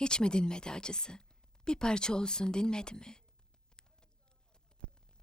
Hiç mi dinmedi acısı? Bir parça olsun dinmedi mi?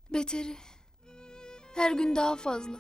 Beteri. Her gün daha fazla.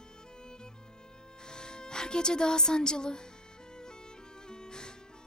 Her gece daha sancılı.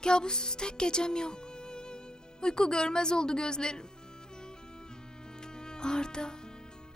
Kabussuz tek gecem yok. Uyku görmez oldu gözlerim. Arda.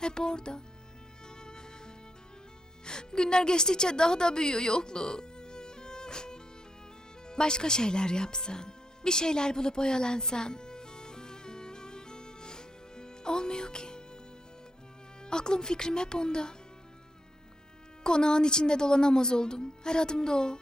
Hep orada. Günler geçtikçe daha da büyüyor yokluğu. Başka şeyler yapsan, bir şeyler bulup oyalansan. Olmuyor ki. Aklım fikrim hep onda. Konağın içinde dolanamaz oldum. Her adımda o.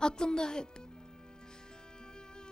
Aklımda hep.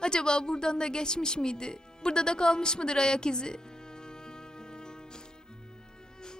Acaba buradan da geçmiş miydi? Burada da kalmış mıdır ayak izi?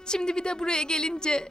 Şimdi bir de buraya gelince...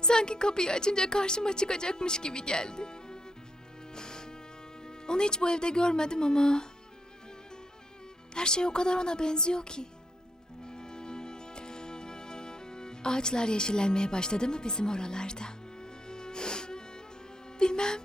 Sanki kapıyı açınca karşıma çıkacakmış gibi geldi. Onu hiç bu evde görmedim ama... Her şey o kadar ona benziyor ki. Ağaçlar yeşillenmeye başladı mı bizim oralarda? Bilmem.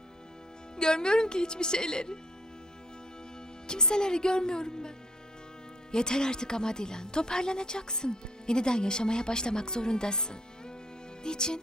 Görmüyorum ki hiçbir şeyleri. Kimseleri görmüyorum ben. Yeter artık ama Dilan, toparlanacaksın. Yeniden yaşamaya başlamak zorundasın. Niçin?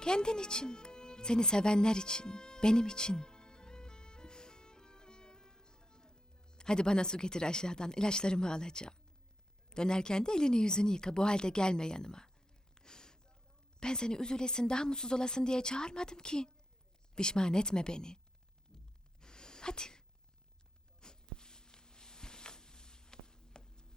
Kendin için, seni sevenler için, benim için. Hadi bana su getir aşağıdan, ilaçlarımı alacağım. Dönerken de elini yüzünü yıka, bu halde gelme yanıma. Ben seni üzülesin, daha mutsuz olasın diye çağırmadım ki. Pişman etme beni. Hadi.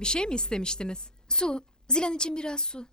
Bir şey mi istemiştiniz? Su. Zilan için biraz su.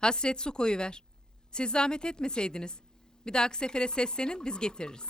Hasret su koyuver. Siz zahmet etmeseydiniz. Bir dahaki sefere seslenin biz getiririz.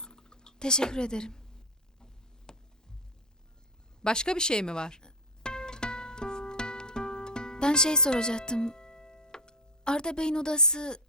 Teşekkür ederim. Başka bir şey mi var? Ben şey soracaktım. Arda Bey'in odası...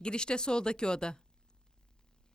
Girişte soldaki oda.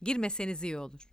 Girmeseniz iyi olur.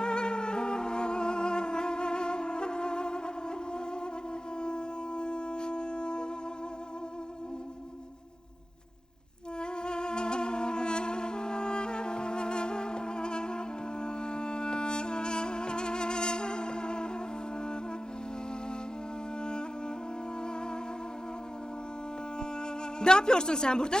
Ne yapıyorsun sen burada?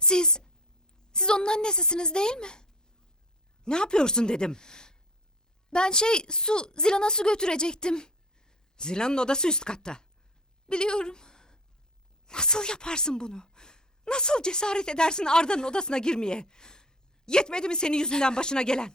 Siz... Siz onun annesisiniz değil mi? Ne yapıyorsun dedim. Ben şey su... Zilan'a su götürecektim. Zila'nın odası üst katta. Biliyorum. Nasıl yaparsın bunu? Nasıl cesaret edersin Arda'nın odasına girmeye? Yetmedi mi senin yüzünden başına gelen?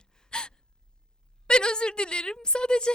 Ben özür dilerim. Sadece...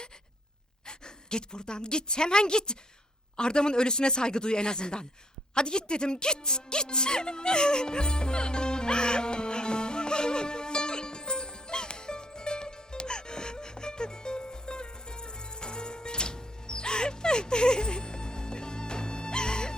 Git buradan git hemen git. Arda'mın ölüsüne saygı duy en azından. Hadi git dedim git git.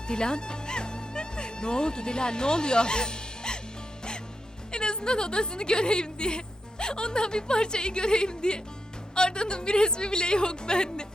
Dilan. Ne oldu Dilan, ne oluyor? En azından odasını göreyim diye. Ondan bir parçayı göreyim diye. Arda'nın bir resmi bile yok bende.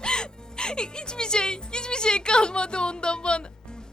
Hiçbir şey, hiçbir şey kalmadı ondan bana.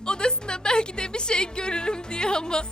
Odasında belki de bir şey görürüm diye ama...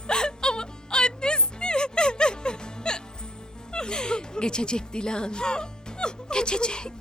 Ama annesi... Geçecek Dilan. Geçecek.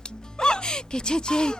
Geçecek.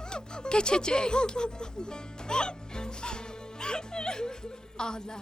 Geçecek. Ağla.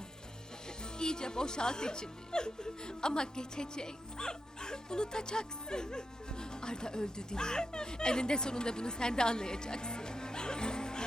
İyice boşalt içini. Ama geçecek. Unutacaksın. Arda öldü diye. Eninde sonunda bunu sen de anlayacaksın.